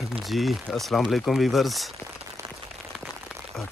جی السلام علیکم ویورز۔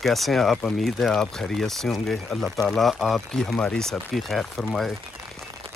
کیسے ہیں؟ آپ امید ہے آپ خیریت سے ہوں گے۔ اللہ تعالیٰ آپ کی، ہماری سب کی خیر فرمائے۔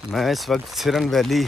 میں اس وقت سرن ویلی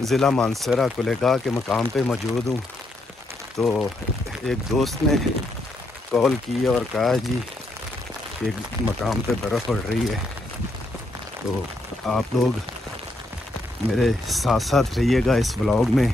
ضلع مانسرہ کلیگاہ کے مقام پہ موجود ہوں۔ تو ایک دوست نے کال کی اور کہا جی ایک مقام پہ برف پڑ رہی ہے۔ تو آپ لوگ میرے ساتھ ساتھ رہیے گا اس ولاگ میں۔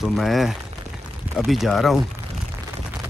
تو میں ابھی جا رہا ہوں۔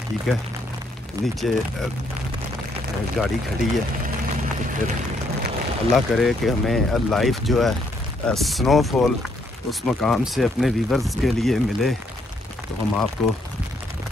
ٹھیک ہے۔ نیچے گاڑی کھڑی ہے۔ تو پھر اللہ کرے کہ ہمیں لائف جو ہے، سنو فال اس مقام سے اپنے ویورز کے لیے ملے۔ تو ہم آپ کو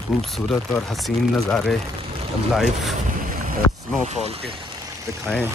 خوبصورت اور حسین نظارے لائف، سنو فال کے دکھائیں۔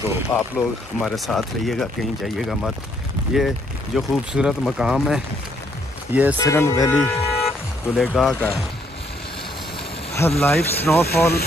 تو آپ لوگ ہمارے ساتھ رہیے گا، کہیں جائیے گا مت۔ یہ جو خوبصورت مقام ہے، یہ سرن ویلی کلیگاہ کا ہے۔ لائف سنو فال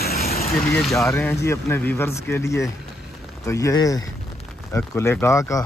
کے لیے جا رہے ہیں جی اپنے ویورز کے لیے۔ تو یہ کلیگاہ کا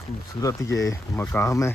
خوبصورت یہ مقام ہے۔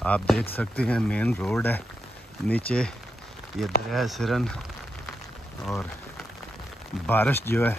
آپ دیکھ سکتے ہیں مین روڈ ہے۔ نیچے یہ دریا سرن اور بارش جو ہے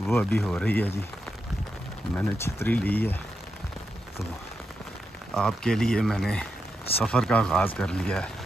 وہ ابھی ہو رہی ہے جی۔ میں نے چھتری لی ہے۔ تو آپ کے لیے میں نے سفر کا آغاز کر لیا ہے۔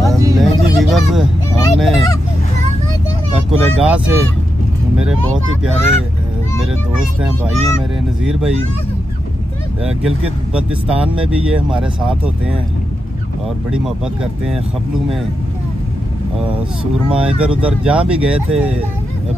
لیں جی ویورز ہم نے کلیگاہ سے میرے بہت ہی پیارے میرے دوست ہیں بھائی ہیں میرے نذیر بھائی گلگت بلتستان میں بھی یہ ہمارے ساتھ ہوتے ہیں اور بڑی محبت کرتے ہیں خبلو میں سورما ادھر ادھر جہاں بھی گئے تھے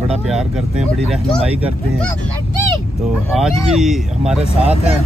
بڑا پیار کرتے ہیں بڑی رہنمائی کرتے ہیں تو آج بھی ہمارے ساتھ ہیں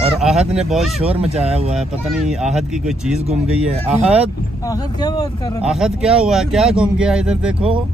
اور آہد نے بہت شور مچایا ہوا ہے پتہ نہیں آہد کی کوئی چیز گم گئی ہے آہد آخر کیا بات کر رہا کیا ہوا کیا گم گیا؟ ادھر دیکھو۔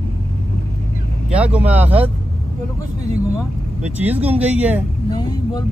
کیا آہد بولو کچھ بھی نہیں گما۔ کوئی چیز گم گئی ہے؟ نہیں بول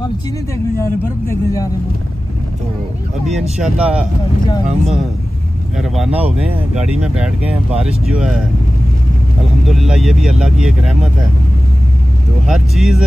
ہم چینی دیکھنے جا رہے ہیں برف دیکھنے جا رہے ہیں۔ تو ابھی انشاءاللہ ہم روانہ ہو گئے ہیں گاڑی میں بیٹھ گئے ہیں بارش جو ہے الحمدللہ یہ بھی اللہ کی ایک رحمت ہے۔ تو ہر چیز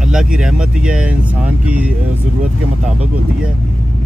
اللہ کی رحمت ہی ہے انسان کی ضرورت کے مطابق ہوتی ہے۔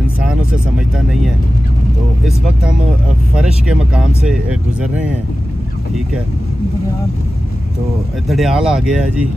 انسان اسے سمجھتا نہیں ہے۔ تو اس وقت ہم فرش کے مقام سے گزر رہے ہیں۔ ٹھیک ہے۔ تو دڑیال آ گیا ہے جی۔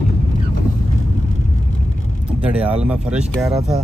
دڑیال میں فرش کہہ رہا تھا۔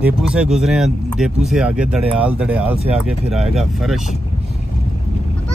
ڈیپو سے گزرے ہیں۔ ڈیپو سے آگے دڑیال دڑیال سے آگے پھر آئے گا فرش۔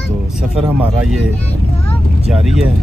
تو سفر ہمارا یہ جاری ہے۔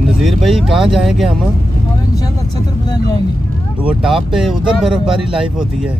نظیر بھائی کہاں جائیں گے ہم؟ انشاءاللہ چھتر بلین جائیں گے۔ تو وہ ٹاپ پہ ادھر برف باری لائف ہوتی ہے۔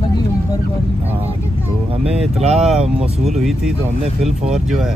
لگی ہوئی ہاں تو ہمیں اطلاع موصول ہوئی تھی تو ہم نے فل فور جو ہے،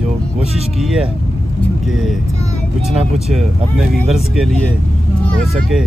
جو کوشش کی ہے کہ کچھ نہ کچھ اپنے ویورز کے لیے ہو سکے۔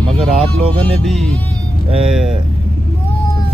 مگر آپ لوگوں نے بھی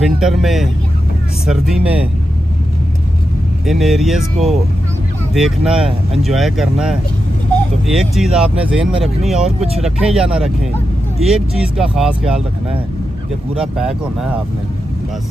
ونٹر میں، سردی میں ان ایریز کو دیکھنا ہے، انجوائے کرنا ہے۔ تو ایک چیز آپ نے ذہن میں رکھنی ہے، اور کچھ رکھیں یا نہ رکھیں، ایک چیز کا خاص خیال رکھنا ہے۔ کہ پورا پیک ہونا ہے آپ نے۔ بس۔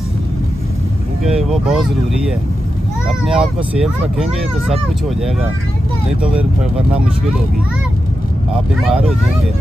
کیونکہ وہ بہت ضروری ہے۔ اپنے آپ کو سیف رکھیں گے تو سب کچھ ہو جائے گا۔ نہیں تو پھر ورنہ مشکل ہوگی۔ آپ بیمار ہو جائیں گے۔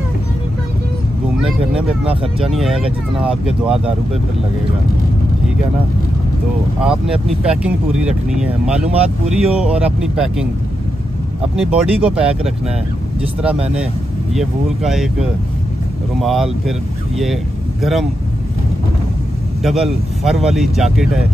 گھومنے پھرنے میں اتنا خرچہ نہیں آئے گا جتنا آپ کے دعا دارو پہ پھر لگے گا۔ ٹھیک ہے نا؟ تو آپ نے اپنی پیکنگ پوری رکھنی ہے۔ معلومات پوری ہو اور اپنی پیکنگ اپنی باڈی کو پیک رکھنا ہے۔ جس طرح میں نے یہ وول کا ایک رومال پھر یہ گرم ڈبل فر والی جاکٹ ہے۔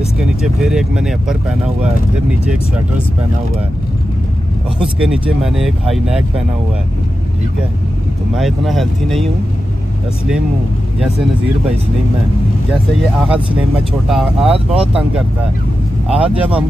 اس کے نیچے پھر ایک میں نے اپر پہنا ہوا ہے پھر نیچے ایک سویٹرز پہنا ہوا ہے۔ اور اس کے نیچے میں نے ایک ہائی نیک پہنا ہوا ہے۔ ٹھیک ہے؟ تو میں اتنا ہیلتھی نہیں ہوں سلیم ہوں۔ جیسے نذیر بھائی سلیم ہے جیسے یہ آہد سلیم میں چھوٹا آہد بہت تنگ کرتا ہے۔ آہد جب ہم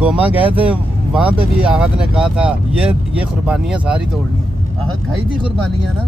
گوما گئے تھے وہاں پہ بھی آہد نے کہا تھا یہ یہ قربانیاں ساری توڑنی۔ آہد کھائی تھی قربانیاں نا؟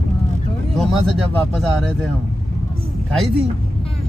گوما سے جب واپس آ رہے تھے ہم۔ کھائی تھی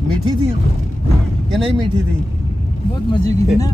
میٹھی تھی کہ نہیں میٹھی تھی بہت مزے کی تھی نا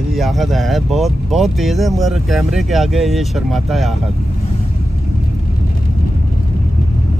جی آہد ہے بہت بہت تیز ہے مگر کیمرے کے آگے یہ شرماتا ہے آہد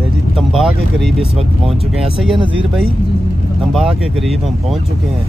جی تمبا کے قریب اس وقت پہنچ چکے ہیں ایسے ہی ہے نذیر بھائی تمبا کے قریب ہم پہنچ چکے ہیں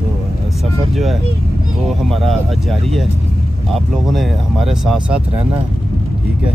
تو سفر جو ہے وہ ہمارا جاری ہے آپ لوگوں نے ہمارے ساتھ ساتھ رہنا ہے ٹھیک ہے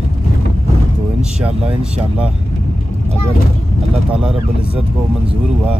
تو انشاءاللہ انشاءاللہ اگر اللہ تعالیٰ رب العزت کو منظور ہوا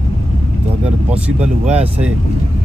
تو اگر پاسبل ہوا ایسے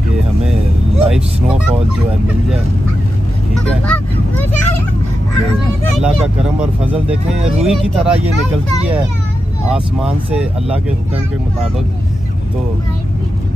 کہ ہمیں لائف سنو فال جو ہے مل جائے، ٹھیک ہے؟ اللہ کا کرم اور فضل دیکھیں، روئی کی طرح یہ نکلتی ہے آسمان سے اللہ کے حکم کے مطابق۔ تو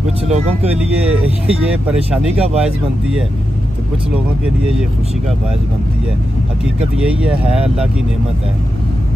کچھ لوگوں کے لیے یہ پریشانی کا باعث بنتی ہے، تو کچھ لوگوں کے لیے یہ خوشی کا باعث بنتی ہے۔ حقیقت یہی ہے ہے اللہ کی نعمت ہے،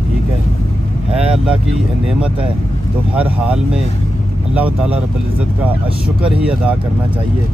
ٹھیک ہے؟ ہے اللہ کی نعمت ہے تو ہر حال میں اللہ تعالیٰ رب العزت کا شکر ہی ادا کرنا چاہیے۔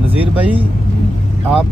نذیر بھائی آپ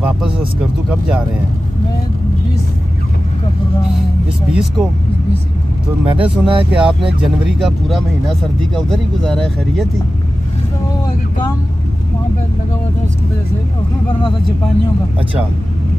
واپس اسکردو کب جا رہے ہیں؟ میں بیس کا پروگرام ہے۔ اس بیس کو؟ تو میں نے سنا ہے کہ آپ نے جنوری کا پورا مہینہ سردی کا ادھر ہی گزارا ہے خیریت تھی کام وہاں پہ لگا ہوا تھا اس کی وجہ سے اور تھا جاپانیوں کا۔ اچھا۔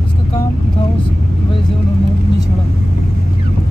اس کا کام تھا اس وجہ سے انہوں نے نہیں چھوڑا۔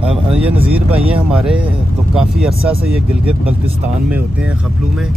یہ نذیر بھائی ہیں ہمارے تو کافی عرصہ سے یہ گلگت بلتستان میں ہوتے ہیں خپلو میں۔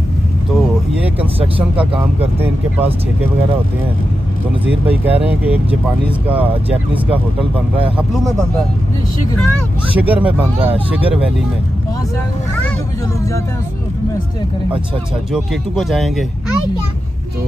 تو یہ کنسٹرکشن کا کام کرتے ہیں ان کے پاس ٹھیکے وغیرہ ہوتے ہیں۔ تو نذیر بھائی کہہ رہے ہیں کہ ایک جاپانیز کا جیپنیز کا ہوٹل بن رہا ہے۔ خپلو میں بن رہا ہے؟ شگر شگر میں بن رہا ہے شگر ویلی میں۔ اچھا اچھا جو کیٹو کو جائیں گے۔ تو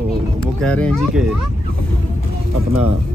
وہ کہہ رہے ہیں جی کہ اپنا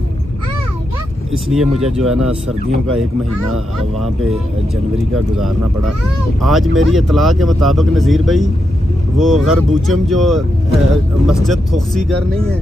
اس لیے مجھے جو ہے نا سردیوں کا ایک مہینہ وہاں پہ جنوری کا گزارنا پڑا۔ آج میری اطلاع کے مطابق نذیر بھائی وہ غربوچم جو مسجد تھوکسی گھر نہیں ہے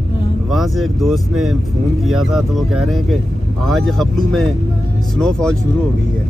وہاں سے ایک دوست نے فون کیا تھا تو وہ کہہ رہے ہیں کہ آج ہپلو میں سنو فال شروع ہو گئی ہے۔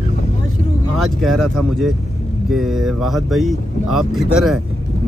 آج کہہ رہا تھا مجھے کہ واحد بھائی آپ کدھر ہیں؟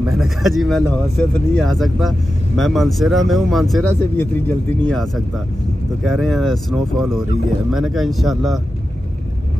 میں نے کہا جی میں لاہور سے تو نہیں آ سکتا۔ میں مانسیرا میں ہوں مانسیرا سے بھی اتنی جلدی نہیں آ سکتا۔ تو کہہ رہے ہیں سنو فال ہو رہی ہے۔ میں نے کہا انشاءاللہ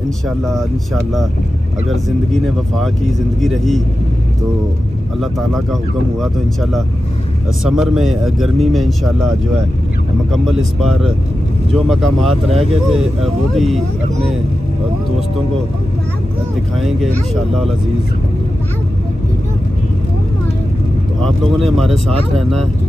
انشاءاللہ انشاءاللہ، اگر زندگی نے وفا کی، زندگی رہی تو اللہ تعالیٰ کا حکم ہوا تو انشاءاللہ سمر میں، گرمی میں انشاءاللہ جو ہے، مکمل اس بار جو مقامات رہ گئے تھے، وہ بھی اپنے دوستوں کو دکھائیں گے انشاءاللہ العزیز۔ تو آپ لوگوں نے ہمارے ساتھ رہنا ہے۔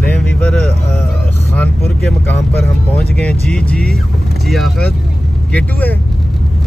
لیں ویور خانپور کے مقام پر ہم پہنچ گئے ہیں۔ جی جی جی آخر۔ کیٹو ہے؟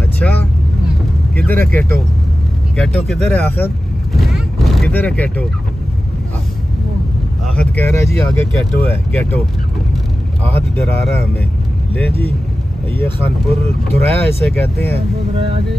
اچھا۔ کدھر ہے کیٹو؟ کیٹو کدھر ہے آخر؟ کدھر ہے کیٹو؟ آخد کہہ رہا ہے جی آگے کیٹو ہے، کیٹو۔ آخد ڈرا رہا ہے ہمیں۔ لے جی۔ یہ خانپور درایا اسے کہتے ہیں۔ ہاں جی۔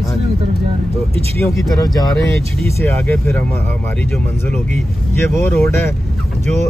ہیں۔ تو اچھڑیوں کی طرف جا رہے ہیں اچھڑی سے آگے پھر ہم ہماری جو منزل ہوگی یہ وہ روڈ ہے جو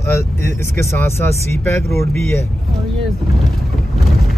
اس کے ساتھ ساتھ سی پیک روڈ بھی ہے۔ اور یہ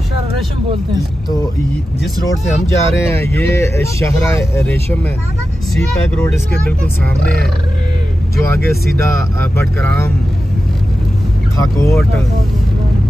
شہر ریشم بولتے ہیں۔ تو جس روڈ سے ہم جا رہے ہیں یہ شہرہ ریشم ہے۔ سی پیک روڈ اس کے بالکل سامنے ہے جو آگے سیدھا بٹکرام تھاکوٹ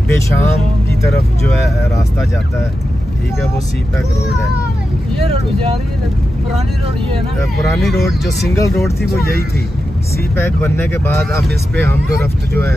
بیشام کی طرف جو ہے راستہ جاتا ہے۔ ٹھیک ہے وہ سی پیک روڈ ہے۔ یہ روڈ بھی جا رہی ہے پرانی روڈ یہ ہے نا۔ پرانی روڈ جو سنگل روڈ تھی وہ یہی تھی۔ سی پیک بننے کے بعد اب اس پہ ہم تو رفت جو ہے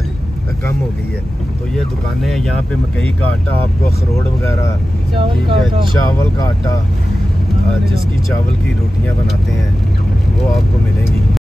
کم ہو گئی ہے۔ تو یہ دکانیں ہیں یہاں پہ مکئی کا آٹا آپ کو اخروٹ وغیرہ۔ ٹھیک ہے چاول کا آٹا جس کی چاول کی روٹیاں بناتے ہیں وہ آپ کو ملیں گی۔